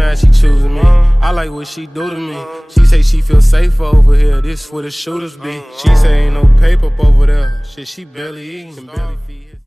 mad she choosing me. Uh-huh. I like what she do to me. She say she feel safer over here. This where the shooters be. She uh-huh. say ain't no paper up over there. Shit, she barely eating. Barely feed.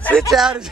Sit down.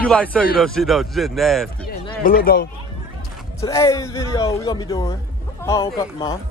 You like sucking those shit though, just nasty. But look though, today's video we gonna be doing homecoming, mom.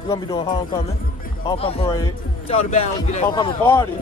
We gonna be doing homecoming, homecoming parade, homecoming party,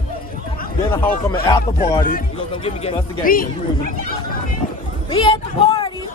then a homecoming after party. You gonna come get me game? That's the game. You with? Be at the party.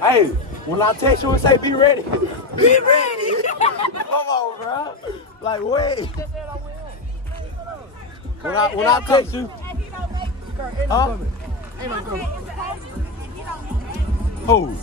Hey, when I text you and say be ready, Be ready. come on, bro. Like wait. When I when I text you, huh? Who?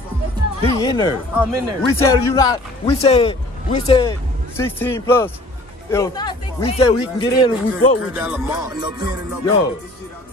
He in there. I'm in there. We said you not. We said we said 16 plus. If we said we can get in, if we go with you. Yo,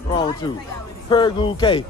wrong with you? Pergood K,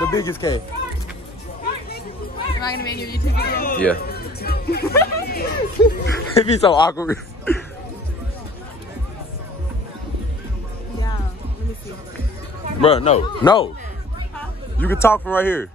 the biggest K. Am I gonna be in your YouTube video? Yeah. It'd be so awkward. Yeah. Let me see. Bro, no, no. You can talk from right here.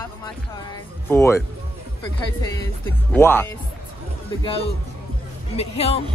Five on my card For what? for Cortez. The Why? The GOAT. Him.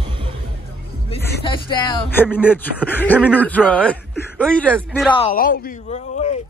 Mr. Touchdown. Hit me neutral. Hit me neutral. Well, you just spit all over me, bro. Wait.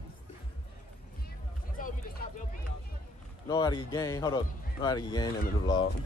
I how to get game. Hold up. No, I to get game in the vlog.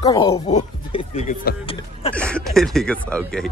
Come on, fool. this nigga so gay. this nigga so gay.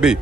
B,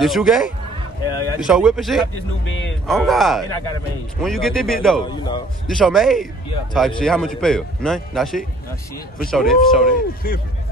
this you gay? Yeah, yeah. This your whipping shit? This new bed. Oh, God. And I got it made. When you get this bit though? You know. This your maid? Yeah. Type shit. How much you pay her? None? Not shit? Not shit. For sure that. For sure that.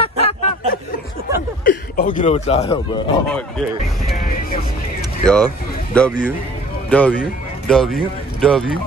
oh, get over y'all, bro. Oh, yeah. Yo, W, W, W, W,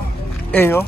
L,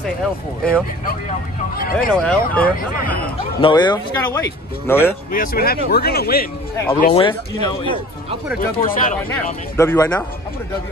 Say L for it. L, There ain't no L. L. No L? Just gotta wait. No L? We gotta see what happens. We're gonna win. Are we gonna win? You know, it, I'll put a W on that right now. W right now?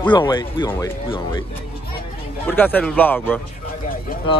We gonna wait. We gonna wait. We gonna wait. What you gotta say to the vlog, bro?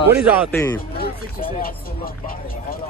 what is y'all theme?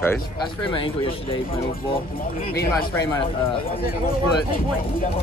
Okay. I sprained my ankle yesterday playing football. and I sprained my uh, foot.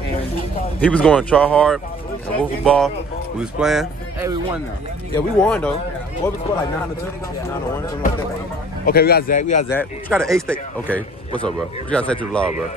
And He was going to try hard, wiffle ball. We was playing. hey, we won though. Yeah, we won though. What was the score like nine to two? Nine to one, something like that. Okay, we got Zach. We got Zach. You got an eight state. Okay, what's up, bro? What you gotta say to the vlog, bro?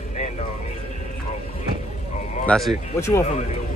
That's it. What you want from me?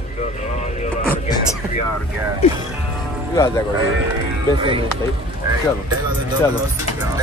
We got Zach right here. Best in the state. Tell him. Tell him.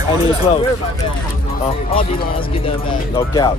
I need clothes. All D lines get that back. No doubt.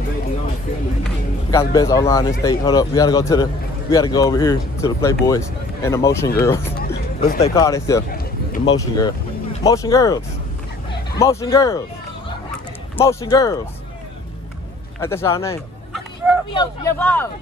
Got the best O-line in the state. Hold up. We gotta go to the. We gotta go over here to the Playboys and the Motion Girls. What's they call themselves? The Motion Girls. Motion Girls. Motion Girls. Motion Girls. Hey, that's y'all name. Your, your vlog.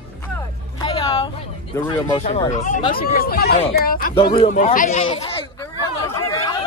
Hey y'all. The real Motion Girls. Motion girls. Hold girls. The real Motion Hey, hey, Girls. hey. The real motion girls.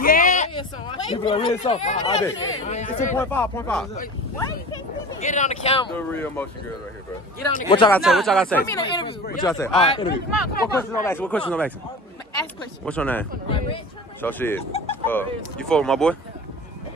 Yeah. You feel real so? I bet. It's 2.5, 0.5. Get it on the camera. The real Motion Girls right here, bro. Get on the What y'all gotta say? What y'all gotta say? Put me in an interview. What y'all say? All right, interview. Come on, come on, What questions I'm asking? What questions I'm asking? Ask a question. What's your name? So shit. Uh, you fuck with my boy?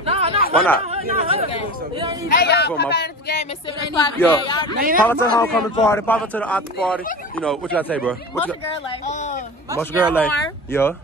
No, no, Why not? no, no, no. Hey, y'all, Come come out in the game at 7 o'clock. Yo, pop up to the homecoming party, pop up to the after party. You know, what you gotta say, bro? What you Motion got? girl like. Uh, Motion girl like, yeah.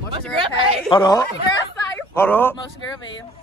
Motion girl. Hold up. Motion girl say. Hold up. Motion girl veil.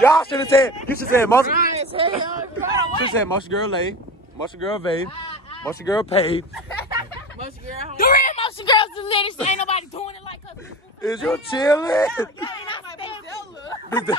Y'all should have said, you should say motion. Nice. Hey, y'all. Should say motion girl lay, motion girl vape, ah, ah. motion girl paid. Motion girl home. The real motion girls the latest. Ain't nobody doing it like us. Is you chilling?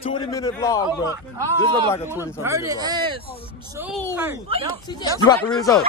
20 minute vlog, bro. Oh this look like a 20 something minute vlog. ass. Shoes. You about to read this up?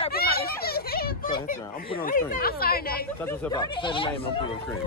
I'm I'm putting it on the screen. I'm sorry, Nate. Shut yourself out. Say the name and I'm putting it on the screen.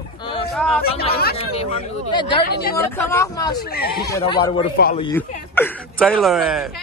That dirt didn't even want to come off my shoes. He said nobody would have follow you. Taylor at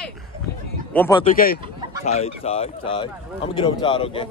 1.3K. Tight, tight, tight. I'm gonna get over tired, okay?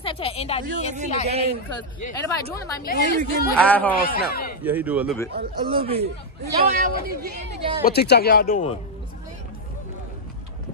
Snapchat N.D.N.C.I.A. because ain't nobody doing it like me. I home snap. Yeah, he do a little bit. A little bit. Y'all have when you get in the game. What TikTok y'all doing?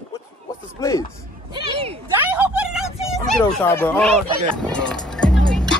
What, what's the splits? It on me get side, bro. Oh, okay.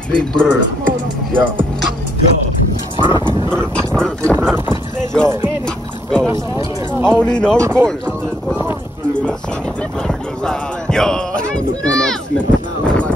Big Bird. Yo. Yo. Yo. I don't need no I'm recording. Yo.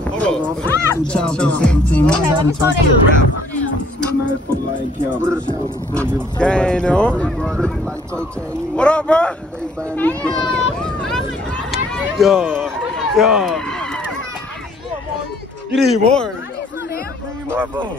Hold on. 2017. Okay, let me slow down. Gang, no. What up, bro? Yo. Yo. You need more. You need more, bro.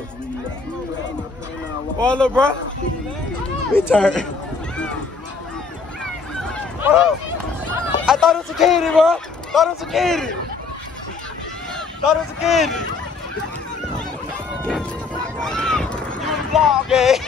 What up, bro? Me turn. Up? I thought it was a candy, bro. Thought it was a candy. Thought it was a candy. You in the vlog, eh?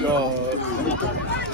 Yo.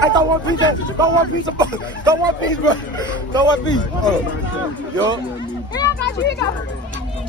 I got one piece. of- Got one piece. Of, got one piece, bro. Got one piece. Oh. Yo. Here, I got you. Here go.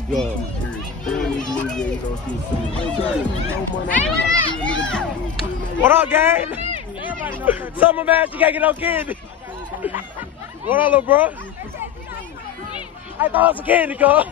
Yo. What up, gang? Summer man, you can't get no candy. What up, little bro? I thought it was a candy car.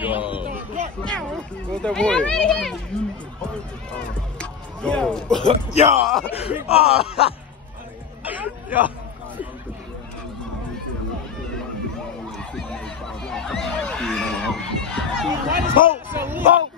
Yo. What's that boy? Yo. Yo. Oh. Yo. Vote! Vote!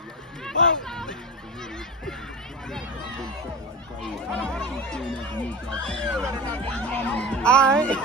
Vote! Alright.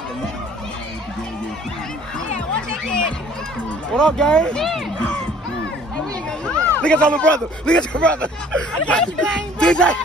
What up, gang? Look at your brother. Look at your brother. I got you, baby. DJ. I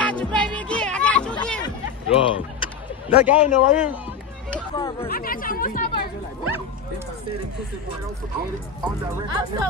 got you, baby, again. I got you again. Yo. That guy in there right here. I got you on the suburbs. I'm so.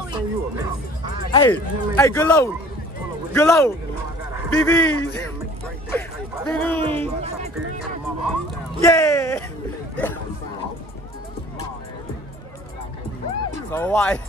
Hey, hey, good load. Good load. BBs. BBs. Yeah. So why?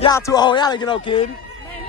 Y'all too old. Y'all ain't get no candy.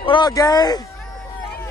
What up, gang?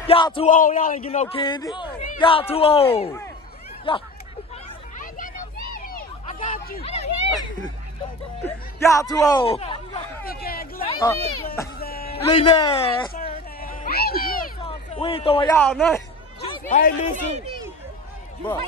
Y'all too old. Y'all ain't get no candy. Y'all too old. Y'all, I got you. y'all too old. Uh, Lean. We ain't throwing y'all nothing. Hey, listen. Bro,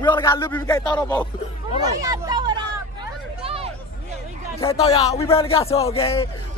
we only got a little bit. We can't throw no more. Hold on. Can't throw y'all. We barely got some, okay?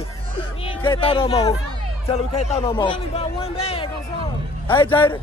can't throw no more. Tell them we can't throw no more. about one bag or something. Hey, Jada.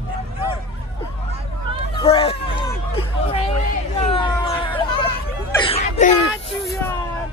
Fred. Got you, y'all.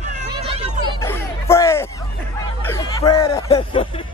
Fred. Fred.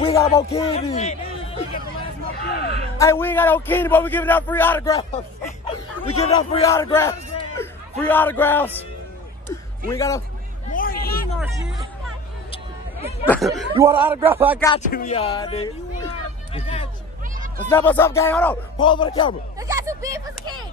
we got more candy. Hey, we ain't got no candy, but we giving out free autographs. we giving out free autographs. Free autographs. We ain't got More eating our shit. you want an autograph? I got you, yeah, dude. You want? I got you. Snap us up, gang. Hold on. Pause for the camera. They got too big for the kid.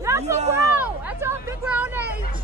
Y'all too grown. That's your big grown age.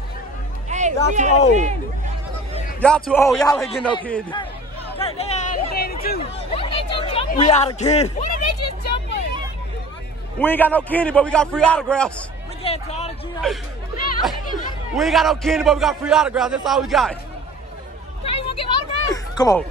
Hey, Y'all too old. Y'all too old. Y'all ain't getting no candy. Kurt, they had candy too. What did they just We out of candy. What did they just jump on? We ain't got no candy, but we got free autographs. We get to all the junior. We ain't got no candy, but we got free autographs. That's all we got. Kurt, you want to get autographs? Come on.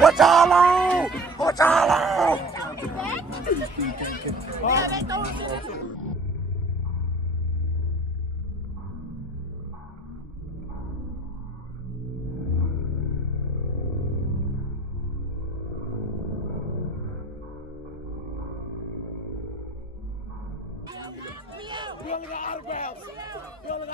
What y'all on? What y'all on?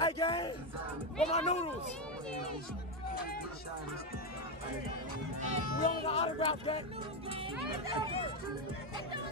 Hey, gang. Where my noodles? We only got autographs, gang.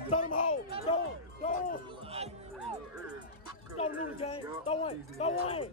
Throw them home. Throw them. Throw them. Throw the noodles, gang. Throw one. Throw one.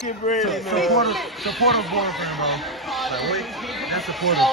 Get man. Supportive, boyfriend, bro. That's supportive.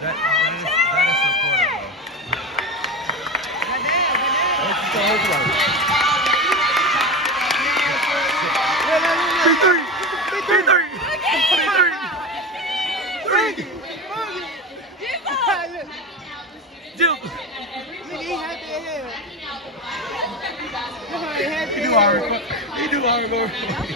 That, that is, that is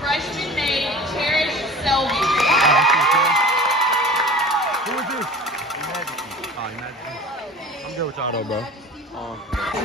Freshman maid Cherish Selby. Who is this? Oh, I'm good with y'all though, bro.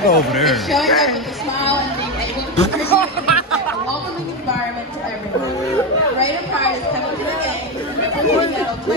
Go over there. Showing up with a smile and being able to contribute a welcoming environment to everyone. Rate of Pride is coming to the game. Representing that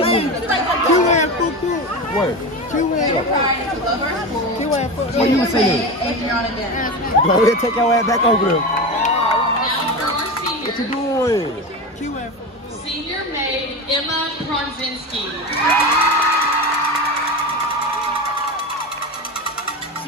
Word. Rate of Pride is to love our school. What you was saying? Adriana again. Go ahead, take your ass back over there. Now for our senior. What you doing? Senior maid Emma Pronzinski.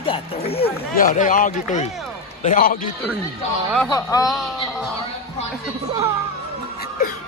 Yeah, they all get three. They all get three. And uh-uh. Laura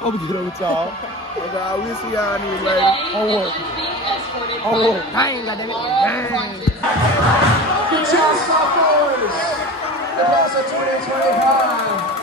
I'm gonna get over with y'all. Oh, okay, we'll see y'all niggas later. Today, Homework. Emma is being escorted Homework. by Laura Pronzinski. Good job, sophomores. The class of 2025.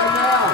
And now,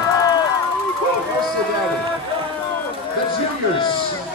first together, the juniors.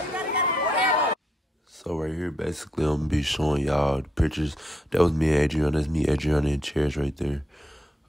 Basically, I'm gonna be showing y'all the pictures. That was me and Adriana. That's me, Adriana, and chairs right there.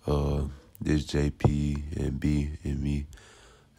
Uh, this JP and B and me,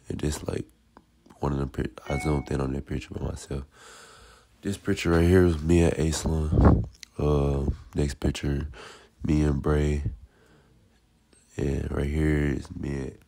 and this like one of pic- I zoomed in on that picture by myself. This picture right here is me at Acelon. Uh, next picture, me and Bray, and right here is me and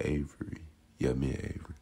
Avery. Yeah, me and Avery.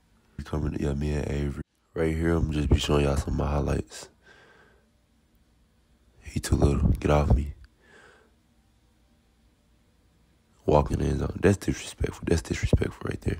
Coming, yeah, me and Avery. Right here, I'm just be showing y'all some of my highlights. He too little. Get off me. Walking in zone. That's disrespectful. That's disrespectful right there.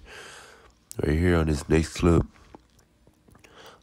Right here on this next clip.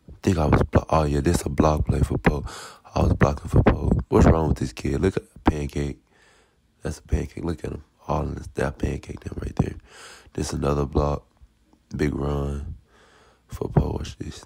I think I was blo- oh yeah, this a block play for Poe. I was blocking for Poe. What's wrong with this kid? Look at pancake. That's a pancake. Look at him. All in this that pancake them right there. This another block. Big run for Poe. Watch this.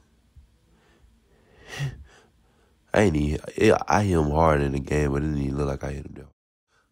I ain't even, I- hit him hard in the game, but it didn't even look like I hit him there.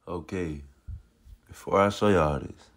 Okay, before I show y'all this,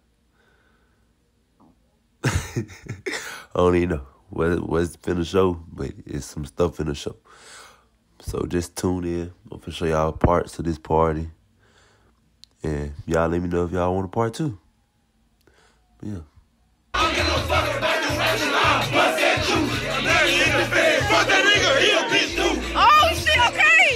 I don't even know what what's finna show, but it's some stuff in the show. So just tune in. I'm gonna show y'all parts of this party, and y'all let me know if y'all want a part two. But yeah.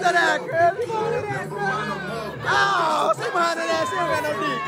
That. Oh, behind that ass. She got no dick.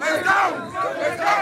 Let's go. Let's go.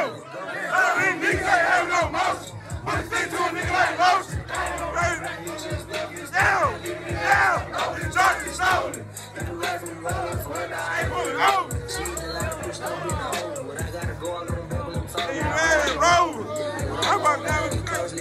I have no motion. Wanna say to a nigga like. Down. Down.